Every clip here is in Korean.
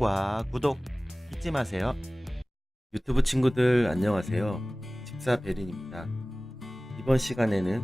시청과 구독 잊지 마세요. 유튜브 친구들 안녕하세요. 집사 베린입니다. 이번 시간에는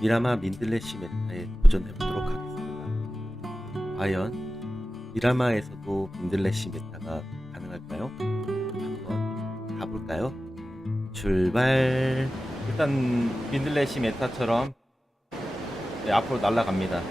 미라마 민들레시 메타에 도전해 보도록 하겠습니다. 과연 미라마에서도 민들레시 메타가 가능할까요? 한번 가볼까요? 출발. 일단 민들레시 메타처럼 네, 앞으로 날아갑니다.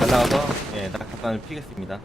날아가서 예, 낙하산을 피겠습니다.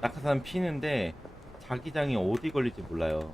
낙하산 피는데 자기장이 어디 걸릴지 몰라요.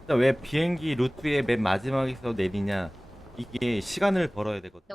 일단 왜 비행기 루트의 맨 마지막에서 내리냐 이게 시간을 벌어야 되거든요.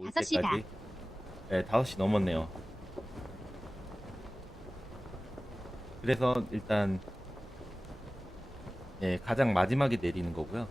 올 5시다. 때까지. 네, 5시 넘었네요. 그래서 일단 예, 가장 마지막에 내리는 거고요.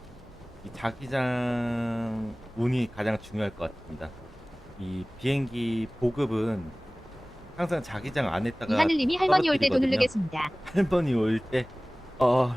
이 자기장 운이 가장 중요할 것 같습니다. 이 비행기 보급은 항상 자기장 안에다가 이하늘님이 할머니 올 때돈 떨어뜨리거든요. 누르겠습니다. 할머니 올 때, 어,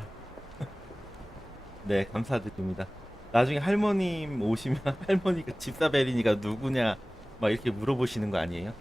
네, 감사드립니다. 나중에 할머님 오시면 할머니가 집사베리니가 누구냐, 막 이렇게 물어보시는 거 아니에요?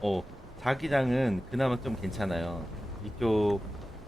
어, 자기장은 그나마 좀 괜찮아요. 이쪽,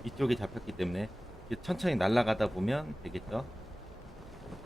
이쪽에 잡혔기 때문에 이렇게 천천히 날아가다 보면 되겠죠?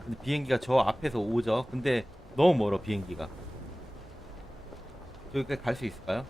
근데 비행기가 저 앞에서 오죠? 근데 너무 멀어, 비행기가. 저기까지 갈 수 있을까요?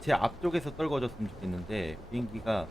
제 앞쪽에서 떨궈졌으면 좋겠는데 비행기가.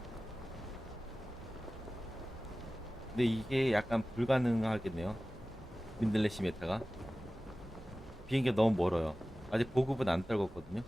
근데 이게 약간 불가능하겠네요. 민들레시 메타가. 비행기가 너무 멀어요. 아직 보급은 안 떨궜거든요.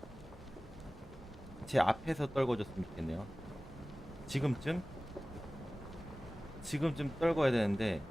제 앞에서 떨궈졌으면 좋겠네요. 지금쯤? 지금쯤 떨궈야 되는데.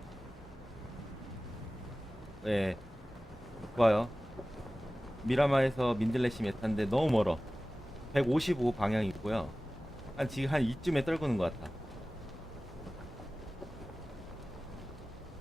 네. 좋아요 미라마에서 민들레시 메타인데 너무 멀어 155 방향이 있고요. 한 지금 한 이쯤에 떨구는 것 같아.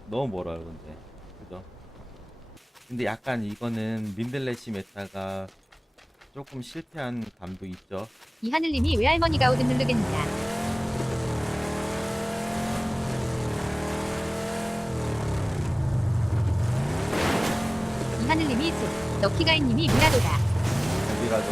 너무 멀어요, 근데. 그죠? 근데 약간 이거는 민들레시 메타가 조금 실패한 감도 있죠. 이하늘님이 외할머니가 오든 누르겠습 럭키가이님이 미라도다. 어디라도.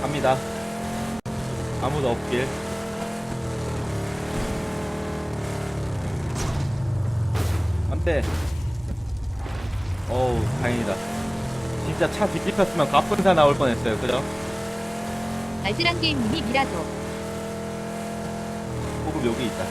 갑니다. 아무도 없길. 안 돼. 어우, 다행이다. 진짜 차 뒤집혔으면 가뿐사 나올 뻔했어요. 그죠? 알뜰한 게임님이 미라도. 호급 여기 있다.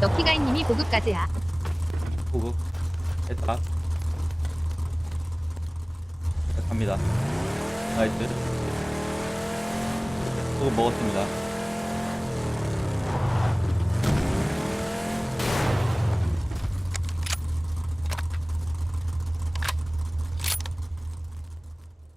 럭키가이님이 보급까지야. 됐다. 자, 갑니다. 나이스. 호급 먹었습니다.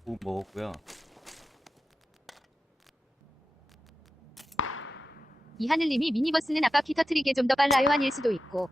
호급 먹었고요. 이하늘님이 미니버스는 앞바퀴 터트리게 좀 더 빨라요 아닐 수도 있고.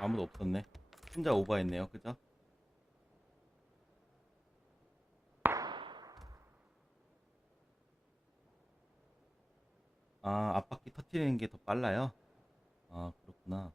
아무도 없었네. 혼자 오버했네요. 그죠? 아, 앞바퀴 터트리는 게 더 빨라요? 아, 그렇구나.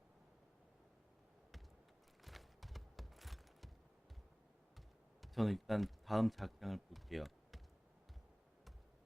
저는 일단 다음 자기장을 볼게요.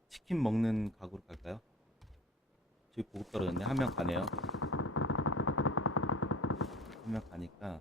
치킨 먹는 각오로 갈까요? 저기 보급 떨어졌네. 한 명 가네요. 한 명 가니까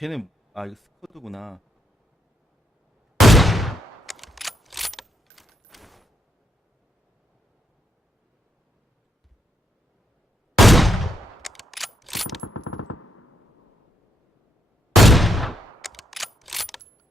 쟤는 아 이거 스쿼드구나.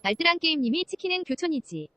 알뜰한 게임님이 치킨은 교촌이지.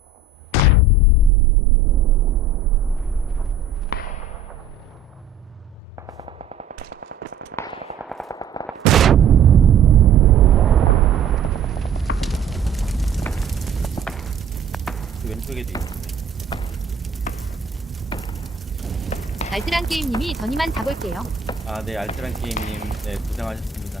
알뜰한 게임님이 전이만 다 볼게요. 아, 네, 알뜰한 게임님, 네, 고생하셨습니다.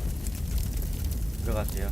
들어가세요.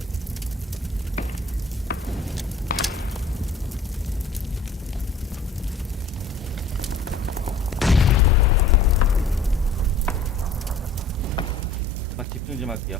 막 집중 좀 할게요.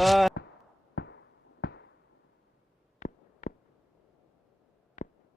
아.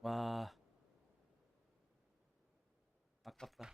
와. 아깝다.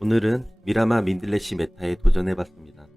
오늘은 미라마 민들레시 메타에 도전해봤습니다.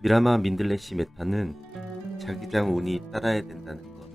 미라마 민들레시 메타는 자기장 운이 따라야 된다는 것.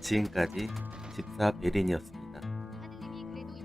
지금까지 집사 베린이었습니다.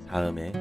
다음에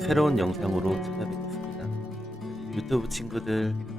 새로운 영상으로 찾아뵙겠습니다. 유튜브 친구들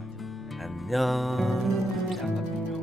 안녕.